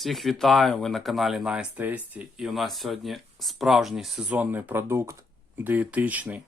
Всіх вітаю! Ви на каналі Nice Tasty. І у нас сьогодні справжній сезонний продукт, дієтичний.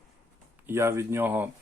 Я від нього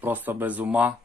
просто без ума.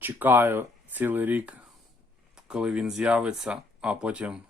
Чекаю цілий рік, коли він з'явиться, а потім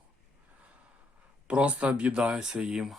просто об'їдаюся їм.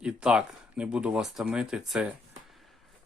І так, не буду вас томити, це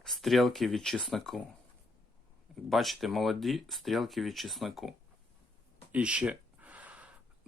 стрілки від чесноку. Бачите, молоді стрілки від чесноку. І ще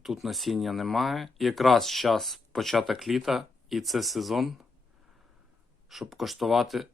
тут насіння немає. Якраз зараз початок літа, і це сезон, щоб коштувати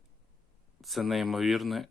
це неймовірне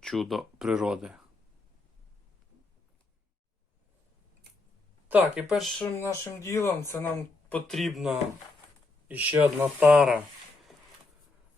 чудо природи. Так, і першим нашим ділом це нам потрібно іще одна тара.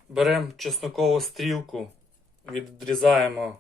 Беремо чеснокову стрілку, відрізаємо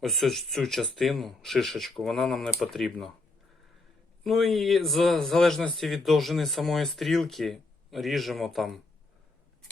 ось цю частину, шишечку, вона нам не потрібна. Ну і в залежності від довжини самої стрілки ріжемо там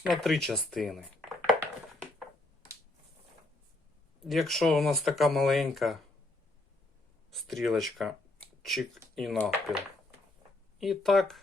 на три частини. Якщо у нас така маленька стрілочка, чик і навпіл. І так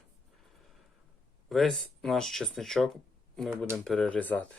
весь наш чесничок ми будемо перерізати.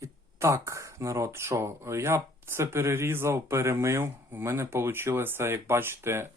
І так, народ, що, я це перерізав, перемив. У мене вийшло, як бачите,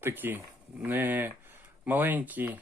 такі не маленькі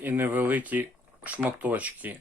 і невеликі шматочки.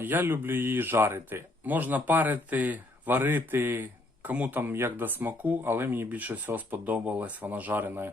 Я люблю її жарити. Можна парити, варити, кому там як до смаку, але мені більше всього сподобалась вона жареною.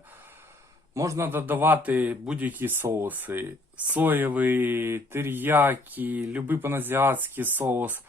Можна додавати будь-які соуси. Соєвий, теріякі, любий паназіатський соус.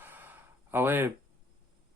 Але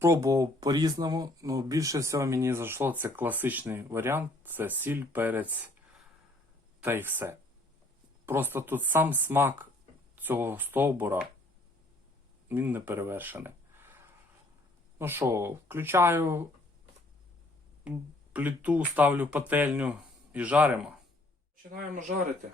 пробував по-різному. Ну, більше всього мені зайшло це класичний варіант. Це сіль, перець та й все. Просто тут сам смак цього стовбура, він не перевершений. Ну що, включаю плиту, ставлю пательню і жаримо. Починаємо жарити.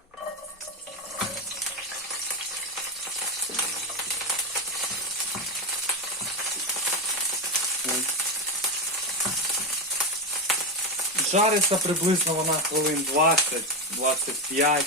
Жариться приблизно вона хвилин 20-25.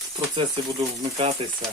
В процесі буду вмикатися.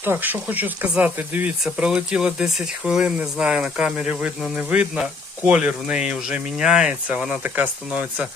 Так, що хочу сказати, дивіться, пролетіло 10 хвилин, не знаю, на камері видно, не видно. Колір в неї вже міняється, вона така становиться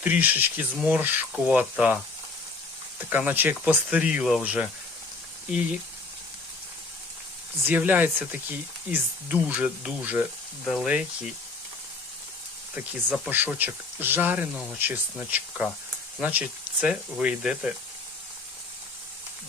трішечки зморшкувата. Така, наче як постаріла вже. І з'являється такий із дуже-дуже далекий такий запашочок жареного чесночка. Значить, це ви йдете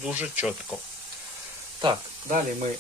дуже чітко. Так, далі ми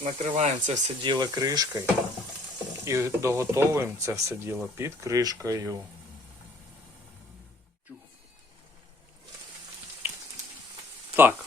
накриваємо це все діло кришкою і доготовуємо це все діло під кришкою. Так.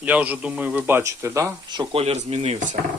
Я вже думаю, ви бачите, да? що колір змінився.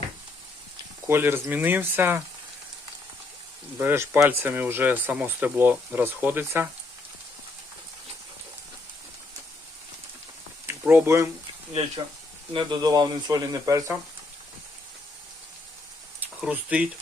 Колір змінився. Береш пальцями вже само стебло розходиться. Пробуємо. Я ще не додавав ні солі, ні перця. Хрустить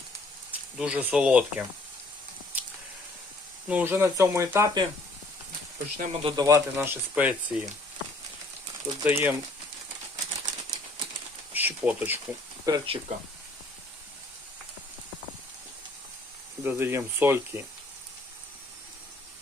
дуже солодке. Ну, вже на цьому етапі почнемо додавати наші спеції. Додаємо щепоточку перчика. Додаємо сольки.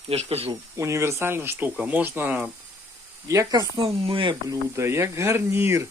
Я ж кажу, універсальна штука. Можна як основне блюдо, як гарнір,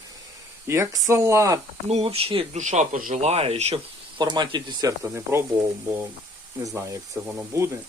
як салат. Ну, взагалі, як душа пожелає. Ще в форматі десерта не пробував, бо не знаю, як це воно буде.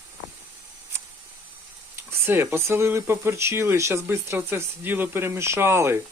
Все, посолили, поперчили, зараз швидко це все діло перемішали.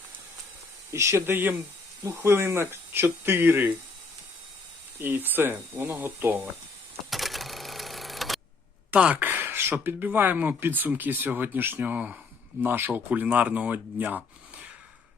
І ще даємо ну, хвилинок 4. І все, воно готове. Так, що підбиваємо підсумки сьогоднішнього нашого кулінарного дня.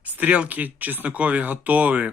Стрілки чеснокові готові.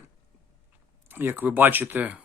Як ви бачите,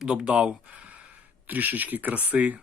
додав трішечки краси.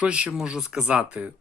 Що ще можу сказати?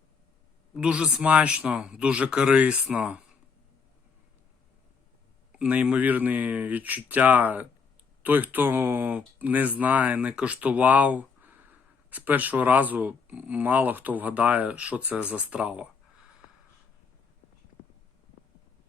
Дуже смачно, дуже корисно. неймовірні відчуття. Той, хто не знає, не коштував, з першого разу мало хто вгадає, що це за страва.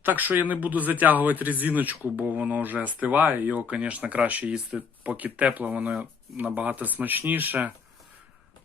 Так що я не буду затягувати резиночку, бо воно вже остиває. Його, звісно, краще їсти поки тепло, воно набагато смачніше.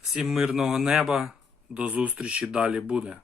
Всім мирного неба. До зустрічі далі буде.